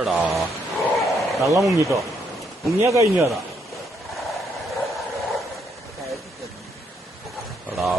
എടാ വെള്ളം മുങ്ങിട്ടോ മുങ്ങിയാ കഴിഞ്ഞു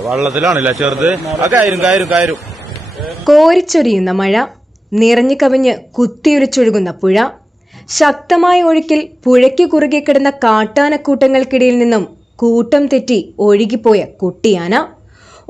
വെള്ളത്തിലാണല്ലേ ചെറുത്? ആ കയറും കയറും കയറും. കോരിച്ചൊരിയുന്ന മഴ നിറഞ്ഞു കവിഞ്ഞ് കുത്തിയൊരിച്ചൊഴുകുന്ന പുഴ ശക്തമായ ഒഴുക്കിൽ പുഴയ്ക്ക് കുറുകെ കിടന്ന കാട്ടാനക്കൂട്ടങ്ങൾക്കിടയിൽ നിന്നും കൂട്ടം തെറ്റി ഒഴുകിപ്പോയ കുട്ടിയാന.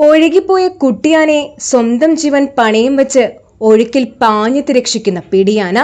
ഒഴുകിപ്പോയ കുട്ടിയാനയെ സ്വന്തം ജീവൻ പണയം വെച്ച് ഒഴുക്കിൽ പാഞ്ഞെത്തി രക്ഷിക്കുന്ന പിടിയാന.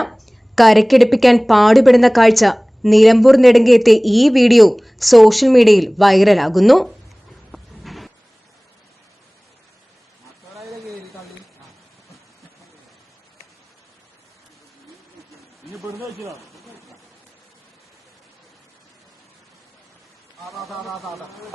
കരക്കെടുപ്പിക്കാൻ പാടുപെടുന്ന കാഴ്ച നിലമ്പൂർ നെടുങ്കയത്തെ ഈ വീഡിയോ സോഷ്യൽ മീഡിയയിൽ വൈറലാകുന്നു.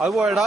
അത് പോയടാ.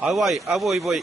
അത് പോയി അത് പോയി. പോയി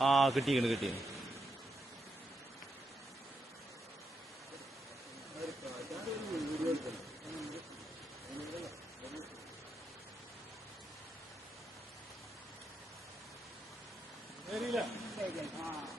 ആ കിട്ടിക്കണ് കിട്ടി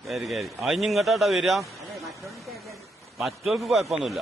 കയറി കയറി അതിന് ഇങ്ങോട്ടാട്ടാ വരിക. മറ്റവർക്ക് കുഴപ്പമൊന്നുമില്ല.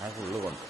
ഞാൻ ഫുള്ള് കൊണ്ട്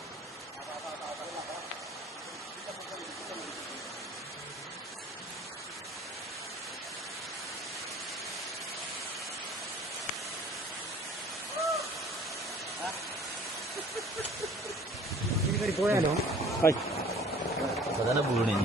പോയാലോ? വീണിനി